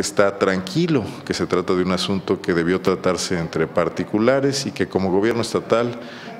Está tranquilo que se trata de un asunto que debió tratarse entre particulares y que como gobierno estatal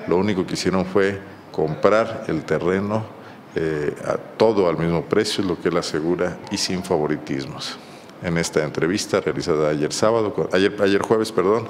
lo único que hicieron fue comprar el terreno eh, a todo al mismo precio, lo que él asegura, y sin favoritismos. En esta entrevista realizada ayer sábado, ayer, ayer jueves, perdón,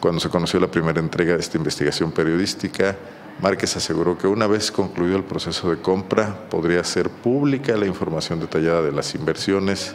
cuando se conoció la primera entrega de esta investigación periodística, Márquez aseguró que una vez concluido el proceso de compra podría ser pública la información detallada de las inversiones,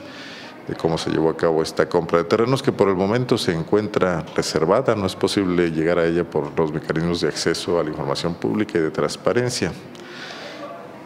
de cómo se llevó a cabo esta compra de terrenos que por el momento se encuentra reservada, no es posible llegar a ella por los mecanismos de acceso a la información pública y de transparencia.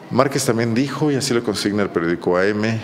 Márquez también dijo, y así lo consigna el periódico AM,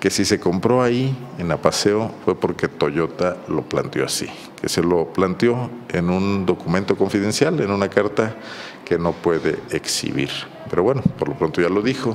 que si se compró ahí en Apaseo fue porque Toyota lo planteó así, que se lo planteó en un documento confidencial, en una carta que no puede exhibir. Pero bueno, por lo pronto ya lo dijo,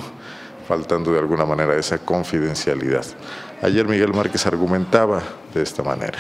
faltando de alguna manera esa confidencialidad. Ayer Miguel Márquez argumentaba de esta manera.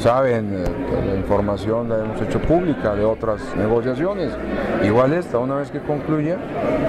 Saben, eh, la información la hemos hecho pública de otras negociaciones. Igual esta, una vez que concluya,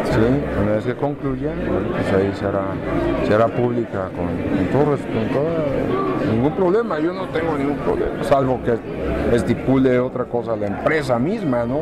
¿sí? una vez que concluya, pues ahí será, pública con, todo, con todo, ningún problema. Yo no tengo ningún problema, salvo que estipule otra cosa la empresa misma, ¿no?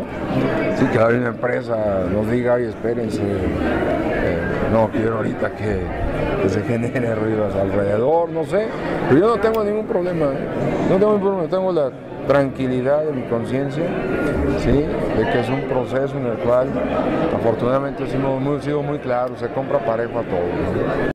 Sí, que una empresa nos diga, ay, espérense, eh, no quiero ahorita que, se genere ruidos alrededor, no sé, pero yo no tengo ningún problema, ¿eh? No tengo ningún problema, tengo la tranquilidad de mi conciencia, de que es un proceso en el cual afortunadamente hemos sido muy claros, se compra parejo a todos.